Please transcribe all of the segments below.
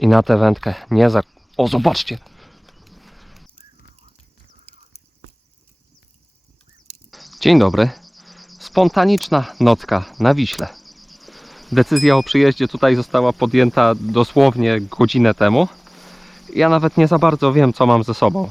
I na tę wędkę nie za... O, zobaczcie! Dzień dobry. Spontaniczna nocka na Wiśle. Decyzja o przyjeździe tutaj została podjęta dosłownie godzinę temu. Ja nawet nie za bardzo wiem, co mam ze sobą.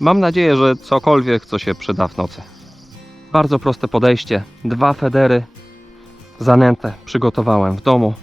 Mam nadzieję, że cokolwiek, co się przyda w nocy. Bardzo proste podejście. Dwa federy zanętę przygotowałem w domu.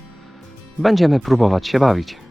Będziemy próbować się bawić.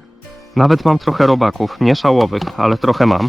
Nawet mam trochę robaków, nie szałowych, ale trochę mam.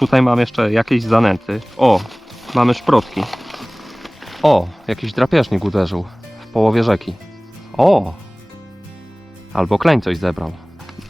Tutaj mam jeszcze jakieś zanęty. O, mamy szprotki. O, jakiś drapieżnik uderzył w połowie rzeki. O! Albo kleń coś zebrał.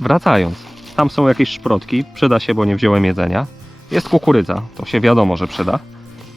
Wracając, tam są jakieś szprotki, przyda się, bo nie wziąłem jedzenia. Jest kukurydza, to się wiadomo, że przyda.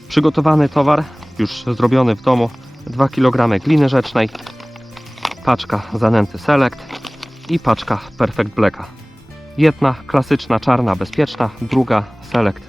Przygotowany towar, już zrobiony w domu, 2 kg gliny rzecznej, paczka zanęty Select i paczka Perfect Blacka. Jedna klasyczna, czarna, bezpieczna, druga Select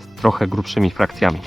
z trochę grubszymi frakcjami.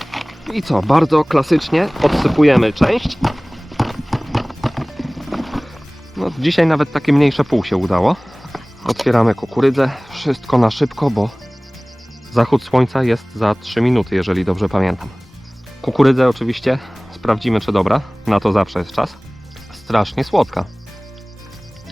I co, bardzo klasycznie odsypujemy część. No, dzisiaj nawet takie mniejsze pół się udało. Otwieramy kukurydzę, wszystko na szybko, bo zachód słońca jest za 3 minuty, jeżeli dobrze pamiętam. Kukurydzę oczywiście sprawdzimy, czy dobra. Na to zawsze jest czas. Strasznie słodka.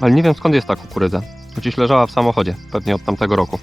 Ale nie wiem skąd jest ta kukurydza. Gdzieś leżała w samochodzie, pewnie od tamtego roku.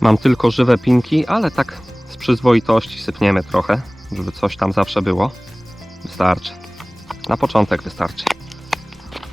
Mam tylko żywe pinki, ale tak z przyzwoitości sypniemy trochę, żeby coś tam zawsze było. Wystarczy. Na początek wystarczy.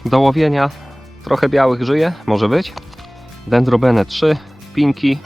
Do łowienia trochę białych żyje, może być. Dendrobeny 3, pinki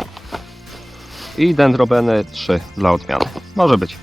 i dendrobeny 3 dla odmiany. Może być.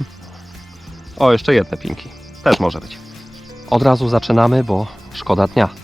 O, jeszcze jedne pinki. Też może być. Od razu zaczynamy, bo szkoda dnia.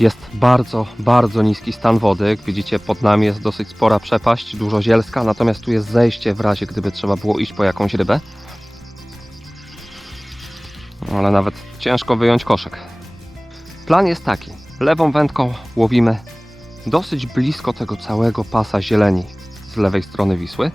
Jest bardzo, bardzo niski stan wody. Jak widzicie, pod nami jest dosyć spora przepaść, dużo zielska, natomiast tu jest zejście w razie, gdyby trzeba było iść po jakąś rybę. Ale nawet ciężko wyjąć koszek. Plan jest taki. Lewą wędką łowimy dosyć blisko tego całego pasa zieleni z lewej strony Wisły.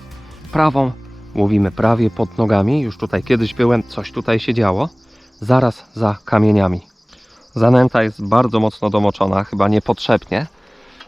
Prawą łowimy prawie pod nogami. Już tutaj kiedyś byłem, coś tutaj się działo. Zaraz za kamieniami. Zanęta jest bardzo mocno domoczona, chyba niepotrzebnie.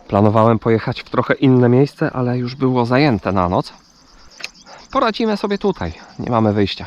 Planowałem pojechać w trochę inne miejsce, ale już było zajęte na noc. Poradzimy sobie tutaj, nie mamy wyjścia.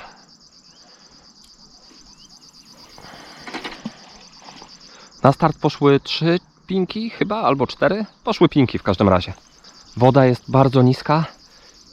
Na start poszły trzy pinki, chyba albo cztery. Poszły pinki w każdym razie. Woda jest bardzo niska.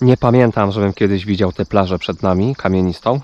Nie pamiętam, żebym kiedyś widział tę plażę przed nami, kamienistą.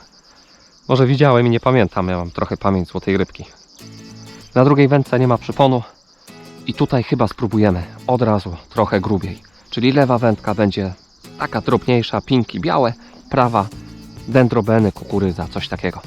Może widziałem i nie pamiętam, ja mam trochę pamięć złotej rybki. Na drugiej wędce nie ma przyponu i tutaj chyba spróbujemy od razu trochę grubiej. Czyli lewa wędka będzie taka drobniejsza, pinki białe, prawa dendrobeny, kukurydza, coś takiego.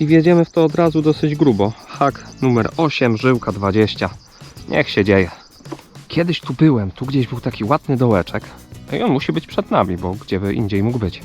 I wjedziemy w to od razu dosyć grubo. Hak numer 8, żyłka 20. Niech się dzieje. Kiedyś tu byłem, tu gdzieś był taki ładny dołeczek. I on musi być przed nami, bo gdzie by indziej mógł być.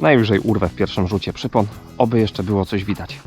Najwyżej urwę w pierwszym rzucie przypon, oby jeszcze było coś widać.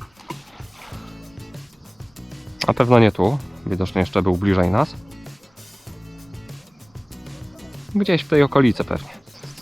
Na pewno nie tu, widocznie jeszcze był bliżej nas. Gdzieś w tej okolicy pewnie.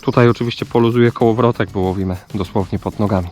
Tutaj oczywiście poluzuje kołowrotek, bo łowimy dosłownie pod nogami.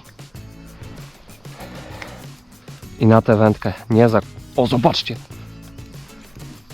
I na tę wędkę nie za... O, zobaczcie!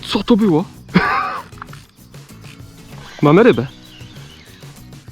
Co to było? Mamy rybę.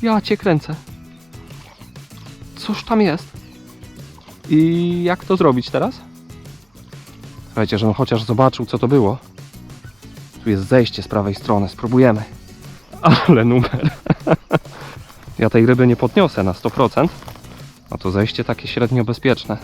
Ja cię kręcę. Cóż tam jest? I jak to zrobić teraz? Słuchajcie, żebym chociaż zobaczył, co to było. Tu jest zejście z prawej strony, spróbujemy. Ale numer. Ja tej ryby nie podniosę na 100%. A to zejście takie średnio bezpieczne.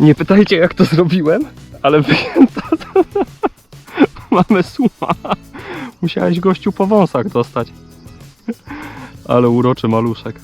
Nie pytajcie, jak to zrobiłem, ale wyjęta. Mamy suma. Musiałeś gościu po wąsach dostać. Ale uroczy maluszek.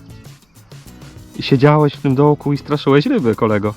I siedziałeś w tym dołku i straszyłeś ryby, kolego.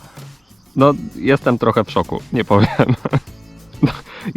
No, jestem trochę w szoku, nie powiem.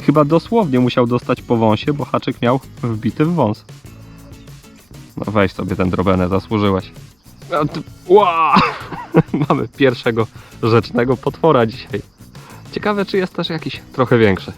Chyba dosłownie musiał dostać po wąsie, bo haczyk miał wbity w wąs. No weź sobie ten drobenę, zasłużyłeś. Ła! Mamy pierwszego rzecznego potwora dzisiaj. Ciekawe, czy jest też jakiś trochę większy.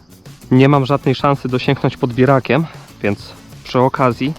Nie mam żadnej szansy dosięgnąć pod bierakiem, więc przy okazji,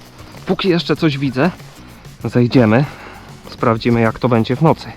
póki jeszcze coś widzę, zejdziemy, sprawdzimy jak to będzie w nocy.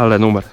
Ale numer.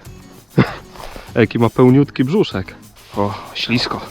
Jaki ma pełniutki brzuszek. O, ślisko.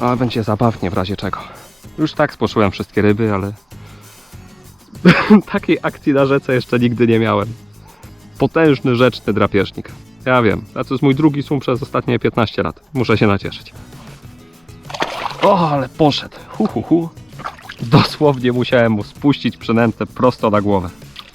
A będzie zabawnie w razie czego. Już tak spłoszyłem wszystkie ryby, ale takiej akcji na rzece jeszcze nigdy nie miałem. Potężny, rzeczny drapieżnik. Ja wiem, a to jest mój drugi sum przez ostatnie 15 lat. Muszę się nacieszyć. O, ale poszedł. Hu, hu, hu. Dosłownie musiałem mu spuścić przynętę prosto na głowę.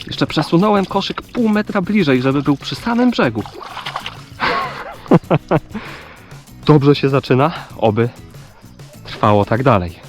Jeszcze przesunąłem koszyk pół metra bliżej, żeby był przy samym brzegu. Dobrze się zaczyna, oby trwało tak dalej.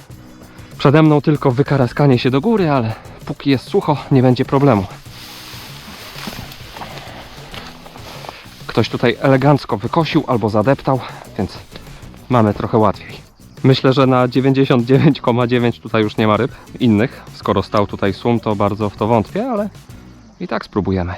Przede mną tylko wykaraskanie się do góry, ale póki jest sucho, nie będzie problemu. Ktoś tutaj elegancko wykosił albo zadeptał, więc mamy trochę łatwiej. Myślę, że na 99,9 tutaj już nie ma ryb innych. Skoro stał tutaj sum, to bardzo w to wątpię, ale i tak spróbujemy.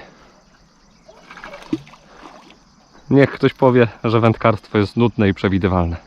Niech ktoś powie, że wędkarstwo jest nudne i przewidywalne.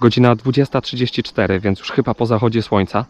Godzina 20.34, więc już chyba po zachodzie słońca.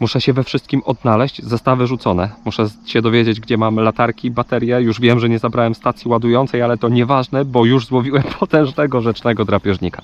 Muszę się we wszystkim odnaleźć, zestawy rzucone. Muszę się dowiedzieć, gdzie mam latarki, baterie. Już wiem, że nie zabrałem stacji ładującej, ale to nieważne, bo już złowiłem potężnego rzecznego drapieżnika.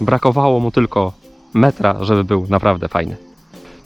Brakowało mu tylko metra, żeby był naprawdę fajny.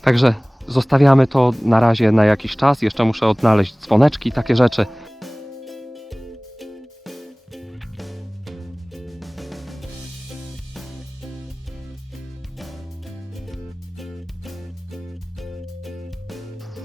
Także zostawiamy to na razie na jakiś czas. Jeszcze muszę odnaleźć dzwoneczki takie rzeczy.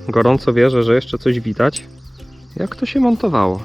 Gorąco wierzę, że jeszcze coś widać. Jak to się montowało?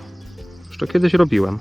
Już to kiedyś robiłem.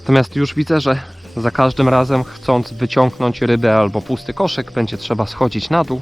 Natomiast już widzę, że za każdym razem chcąc wyciągnąć rybę albo pusty koszyk będzie trzeba schodzić na dół.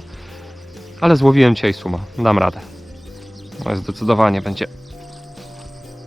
Ale złowiłem dzisiaj suma. Dam radę. No zdecydowanie będzie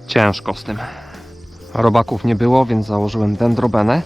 ciężko z tym. Robaków nie było, więc założyłem dendrobenę.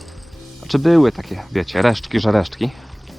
Znaczy były takie, wiecie, resztki, że resztki.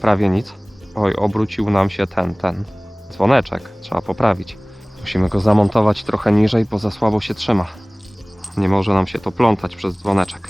Prawie nic. Oj, obrócił nam się ten, ten dzwoneczek. Trzeba poprawić. Musimy go zamontować trochę niżej, bo za słabo się trzyma. Nie może nam się to plątać przez dzwoneczek.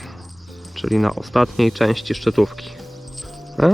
Czyli na ostatniej części szczytówki. A,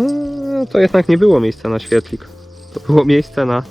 to jednak nie było miejsca na świetlik. To było miejsce na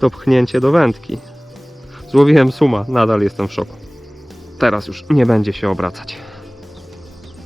dopchnięcie do wędki. Złowiłem suma, nadal jestem w szoku. Teraz już nie będzie się obracać.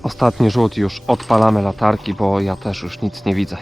Ostatni rzut już odpalamy latarki, bo ja też już nic nie widzę.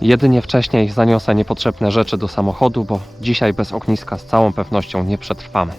Jedynie wcześniej zaniosę niepotrzebne rzeczy do samochodu, bo dzisiaj bez ogniska z całą pewnością nie przetrwamy.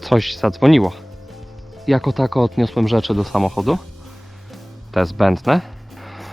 Coś zadzwoniło. Jako tako odniosłem rzeczy do samochodu. Te zbędne.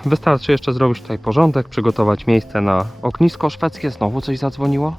Wystarczy jeszcze zrobić tutaj porządek, przygotować miejsce na ognisko szwedzkie. Znowu coś zadzwoniło.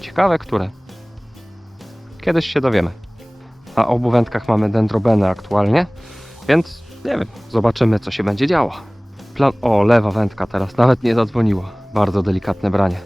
Ciekawe, które. Kiedyś się dowiemy. Na obu wędkach mamy dendrobeny aktualnie, więc nie wiem, zobaczymy co się będzie działo. Plan... O, lewa wędka teraz nawet nie zadzwoniło. Bardzo delikatne branie.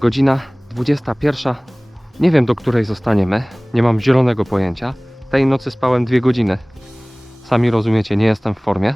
Godzina 21. Nie wiem do której zostaniemy. Nie mam zielonego pojęcia. Tej nocy spałem dwie godziny. Sami rozumiecie, nie jestem w formie.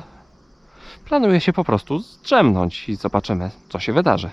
Planuję się po prostu zdrzemnąć i zobaczymy, co się wydarzy.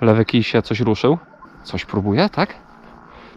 Lewy kij się coś ruszył. Coś próbuje, tak?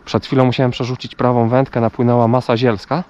Przed chwilą musiałem przerzucić prawą wędkę, napłynęła masa zielska.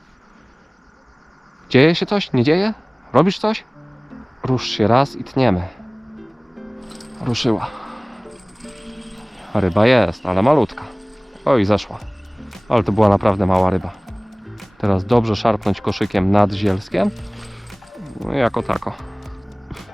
Dzieje się coś? Nie dzieje? Robisz coś? Rusz się raz i tniemy. Ruszyła. Ryba jest, ale malutka. Oj, zeszła. Ale to była naprawdę mała ryba. Teraz dobrze szarpnąć koszykiem nad zielskiem. No jako tako.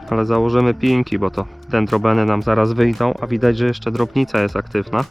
Ale założymy pinki, bo to dendrobeny nam zaraz wyjdą, a widać, że jeszcze drobnica jest aktywna.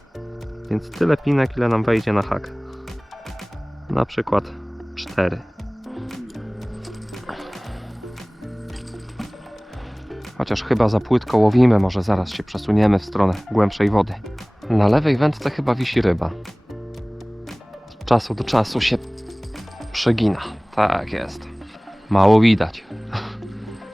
Więc tyle pinek, ile nam wejdzie na hak. Na przykład 4. Chociaż chyba za płytko łowimy, może zaraz się przesuniemy w stronę głębszej wody. Na lewej wędce chyba wisi ryba. Od czasu do czasu się przegina. Tak jest. Mało widać.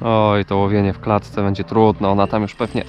Oj, to łowienie w klatce będzie trudne. Ona tam już pewnie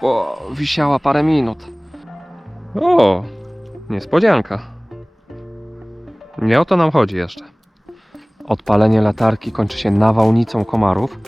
o, wisiała parę minut. O, niespodzianka. Nie o to nam chodzi jeszcze. Odpalenie latarki kończy się nawałnicą komarów.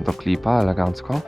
Do klipa elegancko.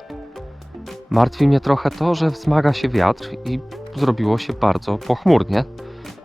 Martwi mnie trochę to, że wzmaga się wiatr i zrobiło się bardzo pochmurnie.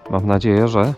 Mam nadzieję, że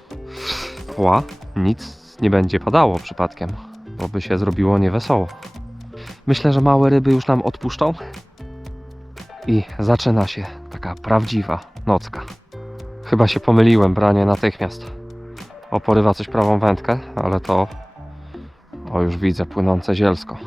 ła, nic nie będzie padało przypadkiem, bo by się zrobiło niewesoło. Myślę, że małe ryby już nam odpuszczą i zaczyna się taka prawdziwa nocka. Chyba się pomyliłem, branie natychmiast. O, porywa coś prawą wędkę, ale to... O, już widzę płynące zielsko.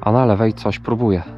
A na lewej coś próbuje.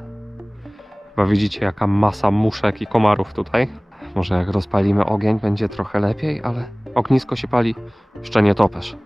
Chyba widzicie jaka masa muszek i komarów tutaj. Może jak rozpalimy ogień będzie trochę lepiej, ale ognisko się pali jeszcze topesz.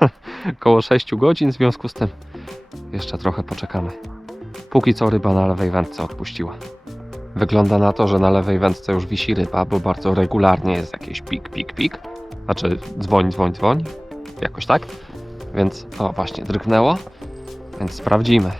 Koło 6 godzin, w związku z tym jeszcze trochę poczekamy. Póki co ryba na lewej wędce odpuściła. Wygląda na to, że na lewej wędce już wisi ryba, bo bardzo regularnie jest jakieś pik, pik, pik. Znaczy dzwoń, dzwoń, dzwoń. Jakoś tak. Więc o właśnie drgnęło. Więc sprawdzimy.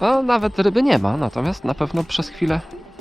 No, nawet ryby nie ma, natomiast na pewno przez chwilę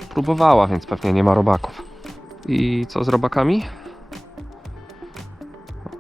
próbowała, więc pewnie nie ma robaków. I co z robakami?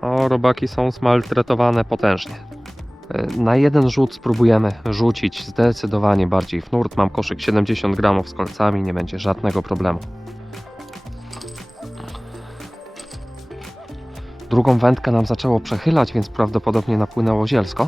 O, robaki są zmaltretowane potężnie. E, Na jeden rzut spróbujemy rzucić zdecydowanie bardziej w nurt. Mam koszyk 70 gramów z kolcami, nie będzie żadnego problemu. Drugą wędkę nam zaczęło przechylać, więc prawdopodobnie napłynęło zielsko.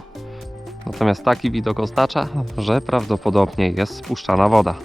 Natomiast taki widok oznacza, że prawdopodobnie jest spuszczana woda.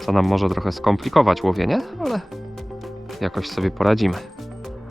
Co nam może trochę skomplikować łowienie, ale jakoś sobie poradzimy.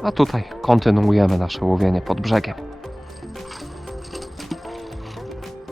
A tutaj kontynuujemy nasze łowienie pod brzegiem.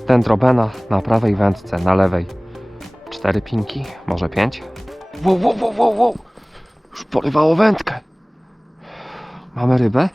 Dendrobena na prawej wędce, na lewej cztery pinki, może pięć. Wow, wow, wow, wow, wow. Już porywało wędkę. Mamy rybę?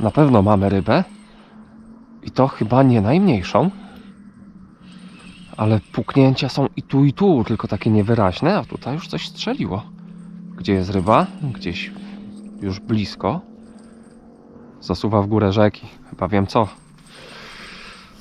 Na pewno mamy rybę. I to chyba nie najmniejszą. Ale puknięcia są i tu, i tu, tylko takie niewyraźne, a tutaj już coś strzeliło. Gdzie jest ryba? Gdzieś już blisko. Zasuwa w górę rzeki. Chyba wiem co.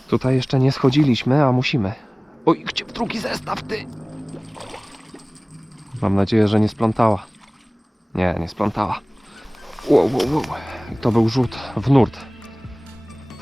Tutaj jeszcze nie schodziliśmy, a musimy. Oj, gdzie w drugi zestaw, ty? Mam nadzieję, że nie splątała. Nie, nie splątała. Wow, wow, wow. To był rzut w nurt.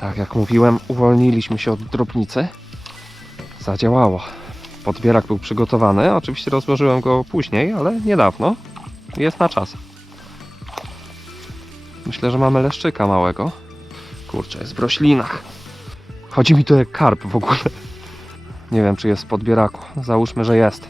Tak jak mówiłem, uwolniliśmy się od drobnicy. Zadziałało. Podbierak był przygotowany. Oczywiście rozłożyłem go później, ale niedawno. Jest na czas. Myślę, że mamy leszczyka małego. Kurczę, jest w roślinach. Chodzi mi tu jak karp w ogóle. Nie wiem, czy jest w podbieraku. Załóżmy, że jest.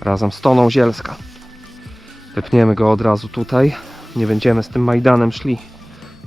Razem z toną zielska. Wypniemy go od razu tutaj. Nie będziemy z tym Majdanem szli.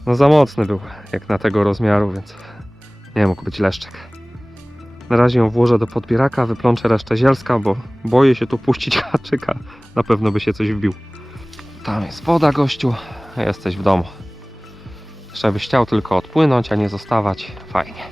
No za mocny był, jak na tego rozmiaru, więc nie mógł być leszczek. Na razie ją włożę do podbieraka, wyplączę resztę zielska, bo boję się tu puścić haczyka. Na pewno by się coś wbił. Tam jest woda, gościu. Jesteś w domu. Jeszcze byś chciał tylko odpłynąć, a nie zostawać. Fajnie.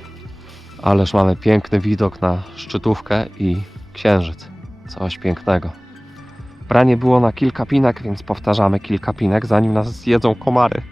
Ależ mamy piękny widok na szczytówkę i księżyc. Coś pięknego. Branie było na kilka pinek, więc powtarzamy kilka pinek, zanim nas zjedzą komary.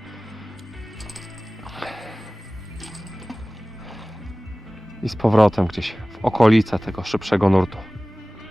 I z powrotem gdzieś w okolice tego szybszego nurtu.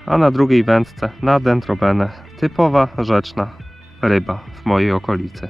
A na drugiej wędce, na dendrobenę, typowa rzeczna ryba w mojej okolicy.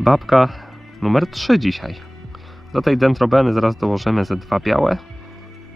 Babka numer 3 dzisiaj. Do tej dendrobeny zaraz dołożymy ze dwa białe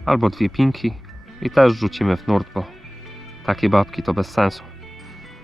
albo dwie pinki i też rzucimy w nurt, bo takie babki to bez sensu.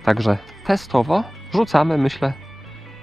Także testowo rzucamy, myślę,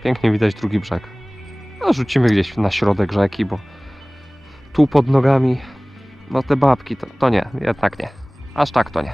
pięknie widać drugi brzeg. A rzucimy gdzieś na środek rzeki, bo tu pod nogami, no te babki to, to nie, jednak nie. Aż tak to nie.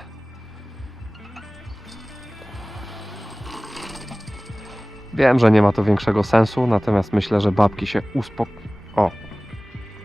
Wiem, że nie ma to większego sensu, natomiast myślę, że babki się uspok... O,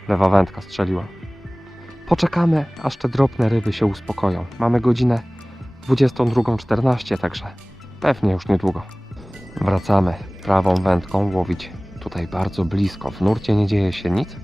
lewa wędka strzeliła. Poczekamy, aż te drobne ryby się uspokoją. Mamy godzinę 22.14, także pewnie już niedługo. Wracamy prawą wędką łowić tutaj bardzo blisko. W nurcie nie dzieje się nic,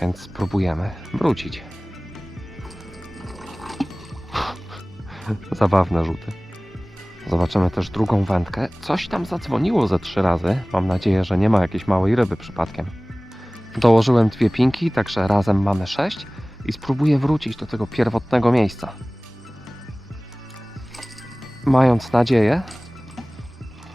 więc spróbujemy wrócić. Zabawne rzuty. Zobaczymy też drugą wędkę. Coś tam zadzwoniło ze trzy razy. Mam nadzieję, że nie ma jakiejś małej ryby przypadkiem. Dołożyłem dwie pinki, także razem mamy sześć i spróbuję wrócić do tego pierwotnego miejsca. Mając nadzieję,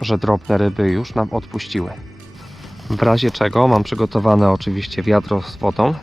że drobne ryby już nam odpuściły. W razie czego mam przygotowane oczywiście wiadro z wodą,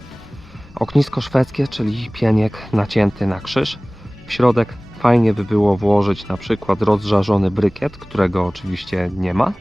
ognisko szwedzkie, czyli pieniek nacięty na krzyż. W środek fajnie by było włożyć na przykład rozżarzony brykiet, którego oczywiście nie ma.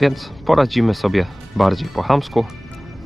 Więc poradzimy sobie bardziej po chamsku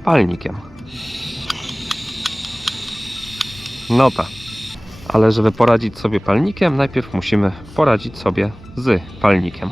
palnikiem. No tak. Ale żeby poradzić sobie palnikiem, najpierw musimy poradzić sobie z palnikiem.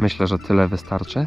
Myślę, że tyle wystarczy.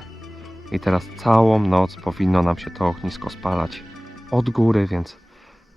I teraz całą noc powinno nam się to ognisko spalać od góry, więc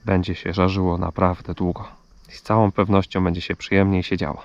będzie się żarzyło naprawdę długo. Z całą pewnością będzie się przyjemniej siedziało.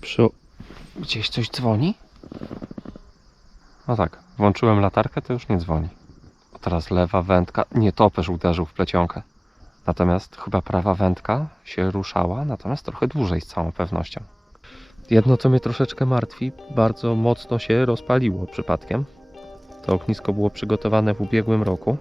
Przy... Gdzieś coś dzwoni? No tak, włączyłem latarkę, to już nie dzwoni. A teraz lewa wędka, nietoperz uderzył w plecionkę. Natomiast chyba prawa wędka się ruszała, natomiast trochę dłużej z całą pewnością. Jedno, co mnie troszeczkę martwi, bardzo mocno się rozpaliło przypadkiem. To ognisko było przygotowane w ubiegłym roku.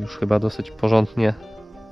Już chyba dosyć porządnie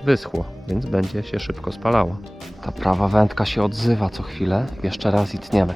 wyschło, więc będzie się szybko spalało. Ta prawa wędka się odzywa co chwilę, jeszcze raz i tniemy.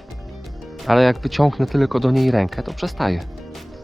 Ale jak wyciągnę tylko do niej rękę, to przestaje.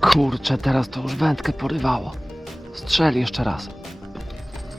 Kurczę, teraz to już wędkę porywało. Strzel jeszcze raz.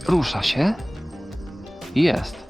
Rusza się. Jest.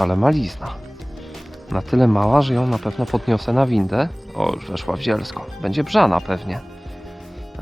Ale malizna. Na tyle mała, że ją na pewno podniosę na windę. O, już weszła w zielsko. Będzie brzana pewnie.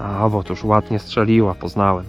A, bo to już ładnie strzeliła, poznałem.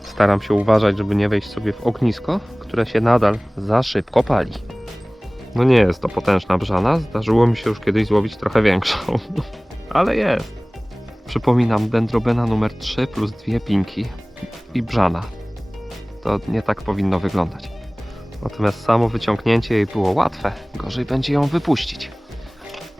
Staram się uważać, żeby nie wejść sobie w ognisko, które się nadal za szybko pali. No nie jest to potężna brzana, zdarzyło mi się już kiedyś złowić trochę większą. Ale jest. Przypominam, dendrobena numer 3 plus dwie pinki i brzana. To nie tak powinno wyglądać. Natomiast samo wyciągnięcie jej było łatwe. Gorzej będzie ją wypuścić.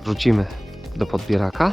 Wrzucimy do podbieraka.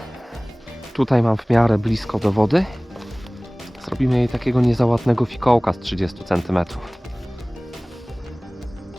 Tutaj mam w miarę blisko do wody. Zrobimy jej takiego niezałatnego fikołka z 30 cm.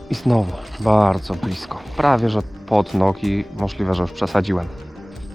I znowu bardzo blisko. Prawie że pod nogi. Możliwe, że już przesadziłem.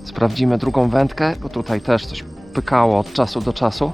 Sprawdzimy drugą wędkę, bo tutaj też coś pykało od czasu do czasu.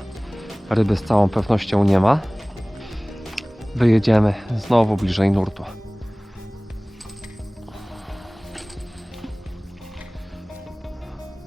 Ryby z całą pewnością nie ma. Wyjedziemy znowu bliżej nurtu.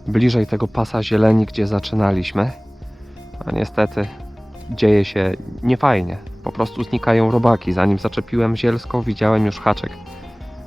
Bliżej tego pasa zieleni, gdzie zaczynaliśmy. A niestety dzieje się niefajnie. Po prostu znikają robaki. Zanim zaczepiłem zielską, widziałem już haczek.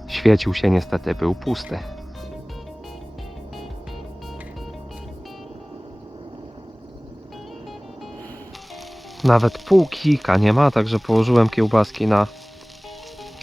Świecił się niestety, był pusty. Nawet pół nie ma, także położyłem kiełbaski na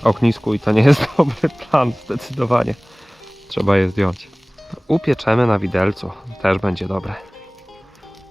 ognisku i to nie jest dobry plan zdecydowanie. Trzeba je zdjąć. Upieczemy na widelcu, też będzie dobre.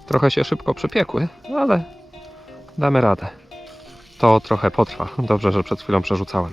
Trochę się szybko przypiekły, ale damy radę. To trochę potrwa. Dobrze, że przed chwilą przerzucałem.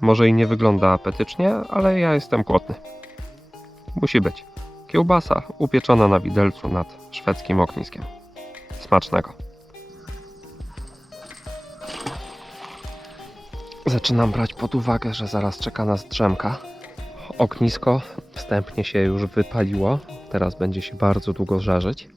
Może i nie wygląda apetycznie, ale ja jestem głodny. Musi być. Kiełbasa upieczona na widelcu nad szwedzkim ogniskiem. Smacznego. Zaczynam brać pod uwagę, że zaraz czeka nas drzemka. Ognisko wstępnie się już wypaliło. Teraz będzie się bardzo długo żarzyć.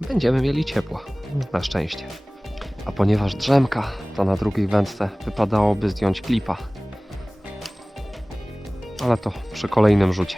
Będziemy mieli ciepło. Na szczęście. A ponieważ drzemka, to na drugiej wędce wypadałoby zdjąć klipa. Ale to przy kolejnym rzucie.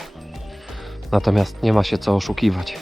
Natomiast nie ma się co oszukiwać.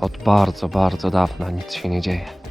Od bardzo, bardzo dawna nic się nie dzieje.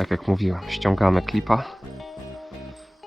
Tak jak mówiłem, ściągamy klipa.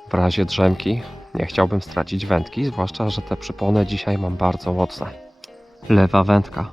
W razie drzemki nie chciałbym stracić wędki, zwłaszcza, że te przypony dzisiaj mam bardzo mocne. Lewa wędka.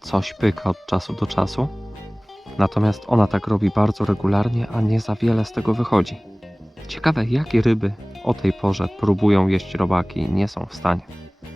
Coś pyka od czasu do czasu. Natomiast ona tak robi bardzo regularnie, a nie za wiele z tego wychodzi. Ciekawe, jakie ryby o tej porze próbują jeść robaki i nie są w stanie.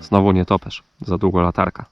Znowu nie topesz, za długo latarka.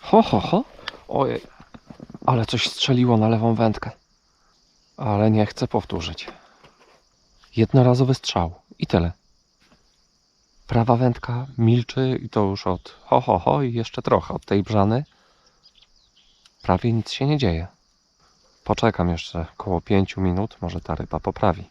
Ho, ho, ho. Ojej, ale coś strzeliło na lewą wędkę ale nie chcę powtórzyć. Jednorazowy strzał i tyle. Prawa wędka milczy i to już od ho, ho, ho i jeszcze trochę od tej brzany. Prawie nic się nie dzieje. Poczekam jeszcze koło pięciu minut, może ta ryba poprawi.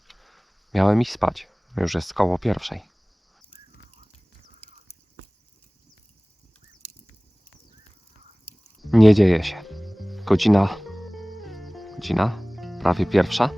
Miałem iść spać, już jest koło pierwszej. Nie dzieje się. Godzina. Godzina? Prawie pierwsza.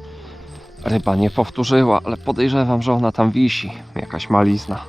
Ryba nie powtórzyła, ale podejrzewam, że ona tam wisi. Jakaś malizna.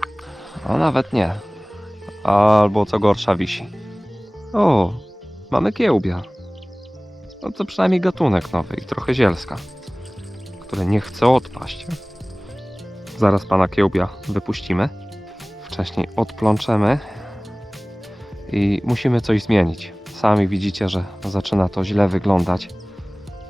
A nawet nie. Albo co gorsza wisi. O, mamy kiełbia. No to przynajmniej gatunek nowy i trochę zielska, który nie chce odpaść. Zaraz pana kiełbia wypuścimy. Wcześniej odplączemy i musimy coś zmienić. Sami widzicie, że zaczyna to źle wyglądać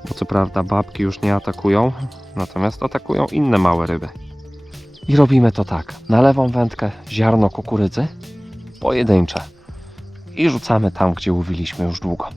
bo co prawda babki już nie atakują, natomiast atakują inne małe ryby. I robimy to tak. Na lewą wędkę ziarno kukurydzy, pojedyncze. I rzucamy tam, gdzie łowiliśmy już długo.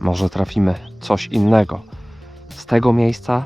Może trafimy coś innego. Z tego miejsca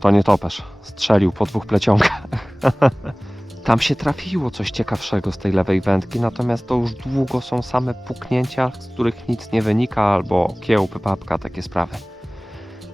to nie topesz. Strzelił po dwóch plecionkach. Tam się trafiło coś ciekawszego z tej lewej wędki, natomiast to już długo są same puknięcia, z których nic nie wynika, albo kiełpy, papka, takie sprawy.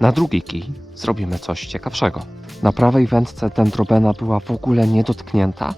Na drugi kij zrobimy coś ciekawszego. Na prawej wędce dendrobena była w ogóle niedotknięta,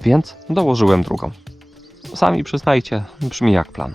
więc dołożyłem drugą. Sami przyznajcie, brzmi jak plan.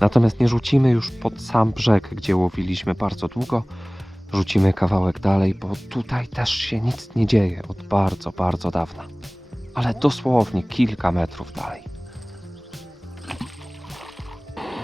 Natomiast nie rzucimy już pod sam brzeg, gdzie łowiliśmy bardzo długo. Rzucimy kawałek dalej, bo tutaj też się nic nie dzieje od bardzo, bardzo dawna. Ale dosłownie kilka metrów dalej.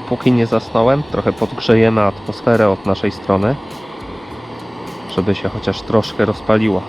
Póki nie zasnąłem, trochę podgrzejemy atmosferę od naszej strony, żeby się chociaż troszkę rozpaliła.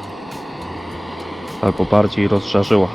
Albo bardziej rozżarzyła.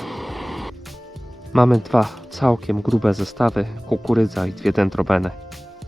Mamy dwa całkiem grube zestawy, kukurydza i dwie dendrobeny.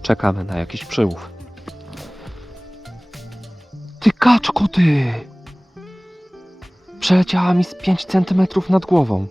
Czekamy na jakiś przyłów. Ty kaczko ty! Przeleciała mi z 5 cm nad głową.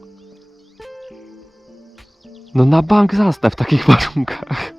No na bank zastaw w takich warunkach.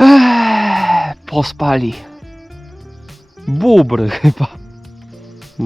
Eee, pospali. Bubry chyba.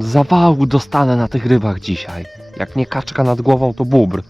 Zawału dostanę na tych rybach dzisiaj. Jak nie kaczka nad głową, to bubr.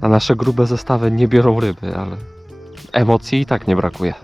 Na nasze grube zestawy nie biorą ryby, ale emocji i tak nie brakuje.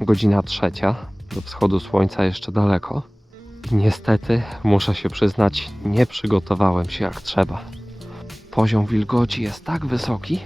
Godzina trzecia, do wschodu słońca jeszcze daleko. I niestety, muszę się przyznać, nie przygotowałem się jak trzeba. Poziom wilgoci jest tak wysoki,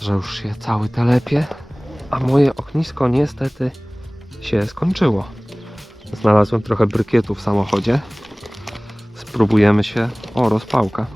że już się cały telepie, a moje ognisko niestety się skończyło. Znalazłem trochę brykietu w samochodzie. Spróbujemy się. O, rozpałka.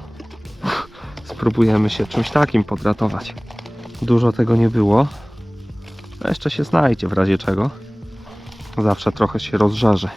Spróbujemy się czymś takim podratować. Dużo tego nie było. Jeszcze się znajdzie w razie czego. Zawsze trochę się rozżarzy.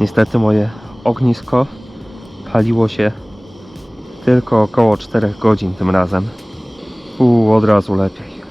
Niestety moje ognisko paliło się tylko około 4 godzin tym razem. Pół od razu lepiej.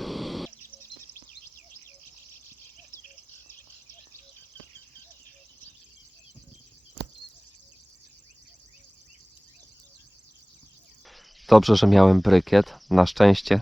Dobrze, że miałem brykiet. Na szczęście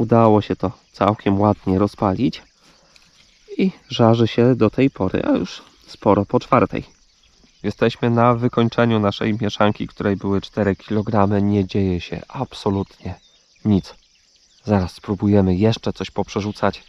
udało się to całkiem ładnie rozpalić. I żarzy się do tej pory, a już sporo po czwartej. Jesteśmy na wykończeniu naszej mieszanki, której były 4 kg. Nie dzieje się absolutnie nic. Zaraz spróbujemy jeszcze coś poprzerzucać.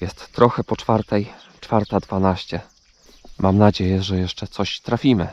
Jest trochę po czwartej, czwarta 12. Mam nadzieję, że jeszcze coś trafimy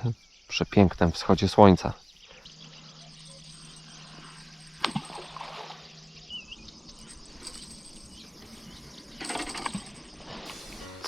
przy pięknym wschodzie słońca.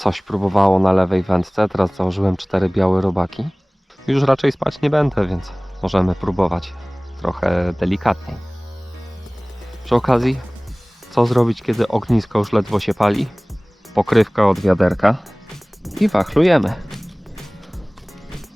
Coś próbowało na lewej wędce, teraz założyłem cztery białe robaki. Już raczej spać nie będę, więc możemy próbować trochę delikatniej. Przy okazji, co zrobić, kiedy ognisko już ledwo się pali? Pokrywka od wiaderka i wachlujemy.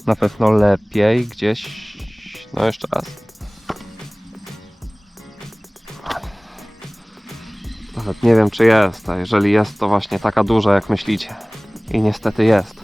Na pewno lepiej gdzieś. No jeszcze raz. Nie wiem, czy jest, a jeżeli jest, to właśnie taka duża, jak myślicie. I niestety jest.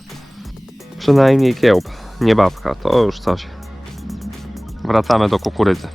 Przynajmniej kiełb, nie babka, to już coś. Wracamy do kukurydzy.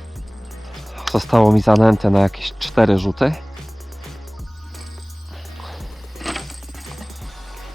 Zostało mi zanęte na jakieś cztery rzuty.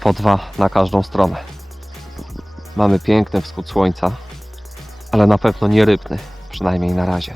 Po dwa na każdą stronę. Mamy piękny wschód słońca, ale na pewno nie rybny, przynajmniej na razie.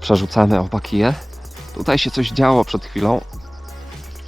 Przerzucamy oba kije. Tutaj się coś działo przed chwilą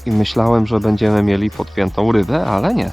i myślałem, że będziemy mieli podpiętą rybę, ale nie.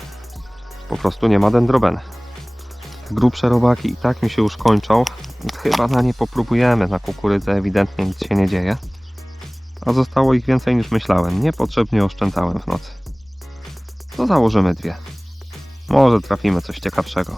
Po prostu nie ma dendrobeny. Grubsze robaki i tak mi się już kończą. Chyba na nie popróbujemy. Na kukurydzę ewidentnie nic się nie dzieje. A zostało ich więcej niż myślałem. Niepotrzebnie oszczędzałem w nocy. To założymy dwie. Może trafimy coś ciekawszego.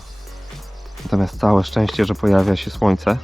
Natomiast całe szczęście, że pojawia się słońce.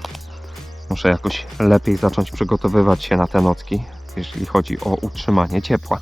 Muszę jakoś lepiej zacząć przygotowywać się na te nocki, jeśli chodzi o utrzymanie ciepła.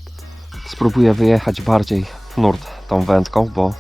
Spróbuję wyjechać bardziej w nurt tą wędką, bo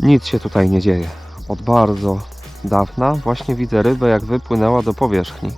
nic się tutaj nie dzieje. Od bardzo dawna właśnie widzę rybę, jak wypłynęła do powierzchni.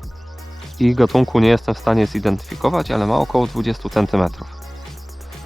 i gatunku nie jestem w stanie zidentyfikować, ale ma około 20 cm.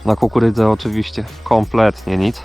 Na kukurydzę oczywiście kompletnie nic,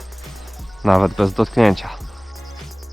nawet bez dotknięcia.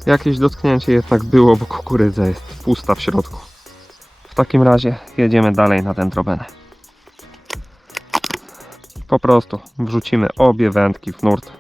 Jakieś dotknięcie jednak było, bo kukurydza jest pusta w środku. W takim razie jedziemy dalej na dendrobenę. Po prostu wrzucimy obie wędki w nurt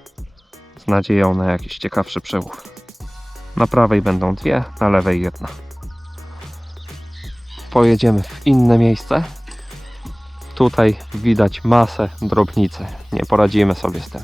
z nadzieją na jakiś ciekawszy przełów. Na prawej będą dwie, na lewej jedna. Pojedziemy w inne miejsce. Tutaj widać masę drobnicy. Nie poradzimy sobie z tym.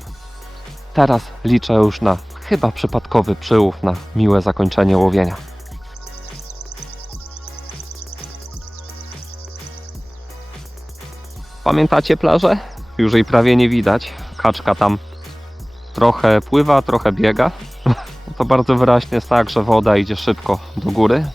Teraz liczę już na chyba przypadkowy przyłów na miłe zakończenie łowienia. Pamiętacie plażę? Już jej prawie nie widać. Kaczka tam trochę pływa, trochę biega. To bardzo wyraźnie jest tak, że woda idzie szybko do góry.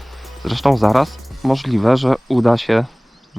Zresztą zaraz możliwe, że uda się,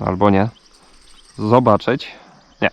albo nie, zobaczyć. Nie,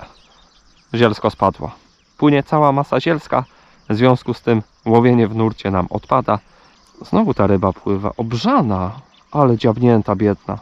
zielsko spadło. Płynie cała masa zielska, w związku z tym łowienie w nurcie nam odpada. Znowu ta ryba pływa, obrzana, ale dziabnięta biedna.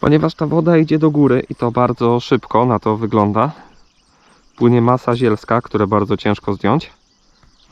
Ponieważ ta woda idzie do góry i to bardzo szybko na to wygląda, płynie masa zielska, które bardzo ciężko zdjąć.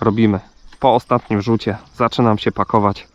Robimy po ostatnim rzucie, zaczynam się pakować.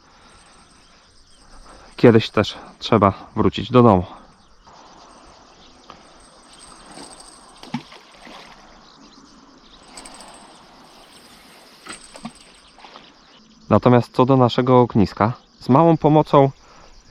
Kiedyś też trzeba wrócić do domu. Natomiast co do naszego ogniska, z małą pomocą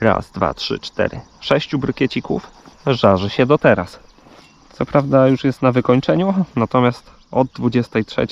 raz, dwa, trzy, cztery, sześciu brykiecików żarzy się do teraz. Co prawda już jest na wykończeniu, natomiast od 23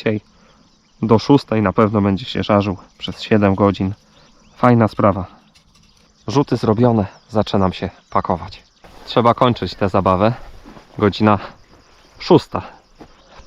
do 6 na pewno będzie się żarzył przez 7 godzin. Fajna sprawa. Rzuty zrobione, zaczynam się pakować. Trzeba kończyć tę zabawę. Godzina 6.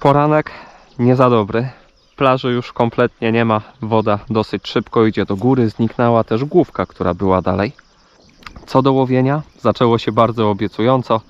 Poranek nie za dobry. Plaży już kompletnie nie ma. Woda dosyć szybko idzie do góry. Zniknęła też główka, która była dalej. Co do łowienia, zaczęło się bardzo obiecująco.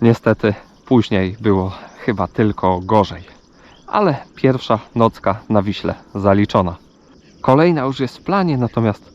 Niestety później było chyba tylko gorzej. Ale pierwsza nocka na Wiśle zaliczona. Kolejna już jest w planie, natomiast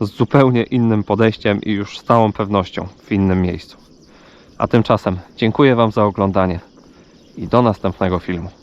z zupełnie innym podejściem i już z całą pewnością w innym miejscu. A tymczasem dziękuję Wam za oglądanie i do następnego filmu.